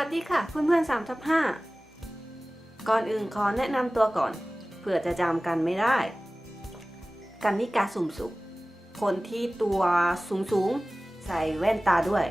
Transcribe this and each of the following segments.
วัสดีค่ะเพื่อนๆ3ทับ5ก่อนอื่นขอแนะนำตัวก่อนเผื่อจะจำกันไม่ได้ กันนิกาสุ่มสุข คนที่ตัวสูงสูงใส่แว่นตาด้วย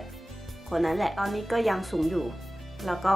คนนั้นแหละตอนนี้ก็ยังสูงอยู่ แล้วก็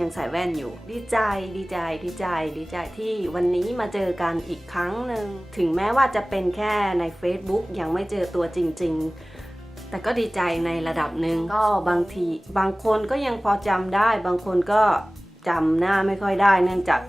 ยังใส่แว่นอยู่ ดีใจดีใจดีใจดีใจที่วันนี้มาเจอกันอีกครั้งหนึ่งถึงแม้ว่าจะเป็นแค่ใน Facebook ยังไม่เจอตัวจริง ๆ แต่ก็ดีใจในระดับหนึ่งก็บางที บางคนก็ยังพอจำได้ บางคนก็จำหน้าไม่ค่อยได้ เนื่องจาก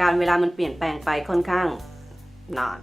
การเวลามันเปลี่ยนแปลงไปค่อนข้างนาน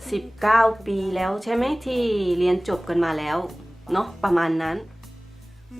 19 ปีแล้วใช่ไหมที่เรียนจบกันมาแล้ว เนาะประมาณนั้น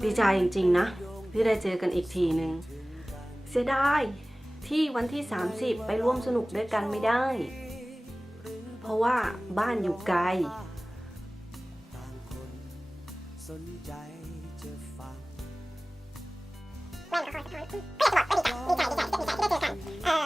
ดีใจจริงๆนะ ที่ได้เจอกันอีกทีหนึ่งเสียดายที่วันที่ 30 ไปร่วมสนุกด้วยกันไม่ได้ เพราะว่าบ้านอยู่ไกล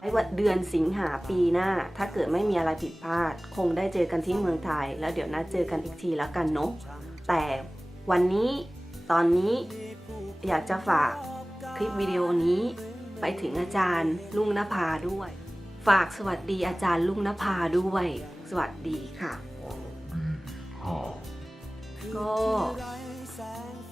ไอ้วันเดือนสิงหาปีหน้า ถ้าเกิดไม่มีอะไรผิดพลาด คงได้เจอกันที่เมืองไทย แล้วเดี๋ยวนัดเจอกันอีกทีแล้วกันเนาะแต่วันนี้ตอนนี้อยากจะฝากคลิปวิดีโอนี้ ไปถึงอาจารย์ลุงนภาด้วย ฝากสวัสดีอาจารย์ลุงนภาด้วย สวัสดีค่ะ ก็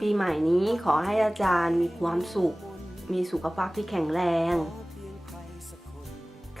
ปีใหม่นี้ขอให้อาจารย์มีความสุข มีสุขภาพที่แข็งแรง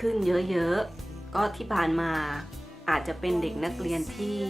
ขึ้นเยอะๆ ก็ที่ผ่านมาอาจจะเป็นเด็กนักเรียนที่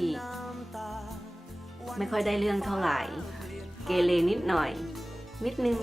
ไม่ค่อยได้เรื่องเท่าไหร่ เกเรนิดหน่อย นิดนึง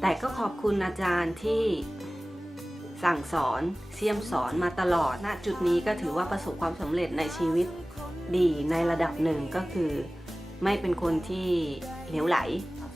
แต่ก็ขอบคุณอาจารย์ที่สั่งสอนเสี่ยมสอนมาตลอดณจุดนี้ก็ถือว่าประสบความสำเร็จในชีวิตดีในระดับหนึ่งก็คือ ไม่เป็นคนที่เหลวไหล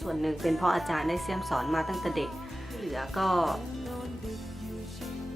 ส่วนหนึ่งเป็นเพราะอาจารย์ได้เสี่ยมสอนมาตั้งแต่เด็ก เหลือก็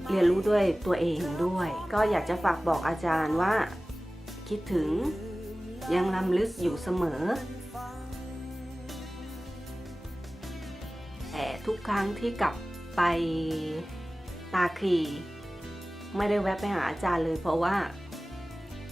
เรียนรู้ด้วยตัวเองด้วย ก็อยากจะฝากบอกอาจารย์ว่าคิดถึงยังลำลึกอยู่เสมอ แต่ทุกครั้งที่กลับไปตาคีไม่ได้แวะไปหาอาจารย์เลยเพราะว่า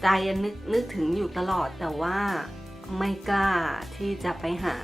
ใจยังนึกนึกถึงอยู่ตลอดแต่ว่า ไม่กล้าที่จะไปหา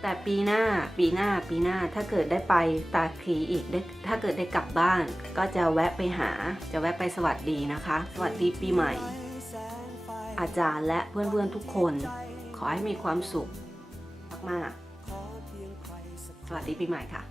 แต่ปีหน้าปีหน้าปีหน้าถ้าเกิดได้ไปตาคีอีกถ้าเกิดได้กลับบ้าน ก็จะแวะไปหา จะแวะไปสวัสดีนะคะ สวัสดีปีใหม่ อาจารย์และเพื่อนๆทุกคน ขอให้มีความสุขมากๆสวัสดีปีใหม่ค่ะ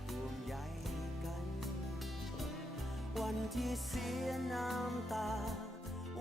วันที่เสียน้ำตา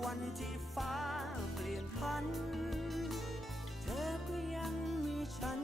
วันที่ฟ้า เธอก็ยังมีฉัน